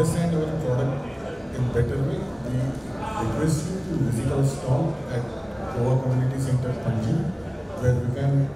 understand our product in better way, we request you to visit our stall at Goa Community Center, Panjim, where we can